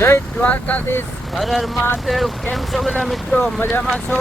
જય દ્વારકાધીશ. હર હર મહાદેવ. કેમ છો બધા મિત્રો? મજામાં છો?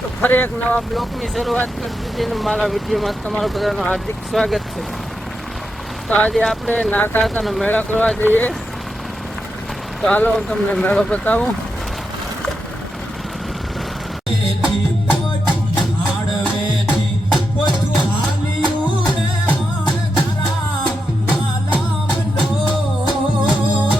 તો ફરી એક નવા બ્લોકની શરૂઆત કરી દીધી ને મારા વિડીયોમાં તમારું બધાનું હાર્દિક સ્વાગત છે. તો આજે આપણે નાખાતાનો મેળો કરવા જઈએ. તો હાલો હું તમને મેળો બતાવું.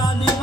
I need.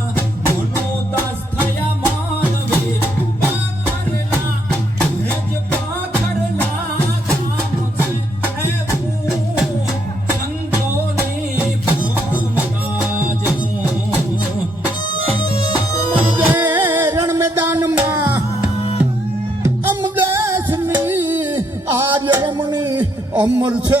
અમર છે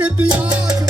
ઇતિહાસ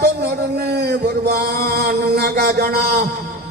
તો નરને ભગવાન નાગા જણા.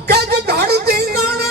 કે ધરતી નાણે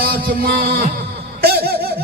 ગુજરાતમાં એ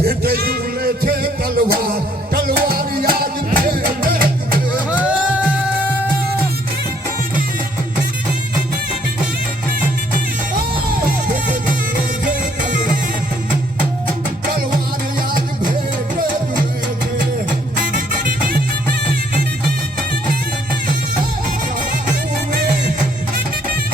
ભેટ ઝૂલે છે તલવાર તલવારિયા.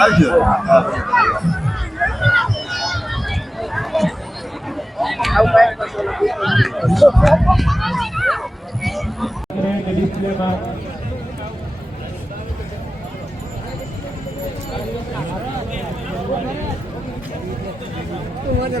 આવજો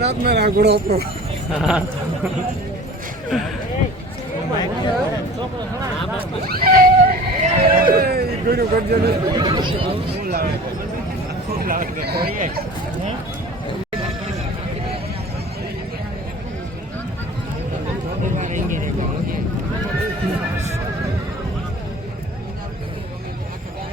રાતના રાગડો આપણો.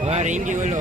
વાર ઇંગી ઓલો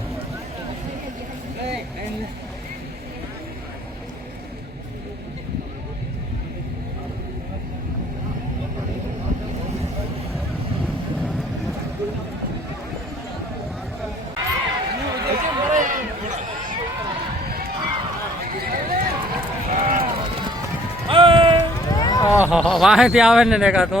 ઓહો વાહેથી આવે ને દેખાતો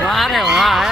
વારે વાહ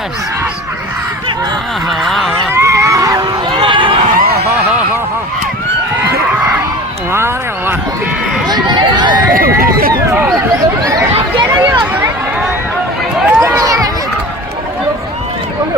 વાહ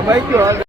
વારે વાહ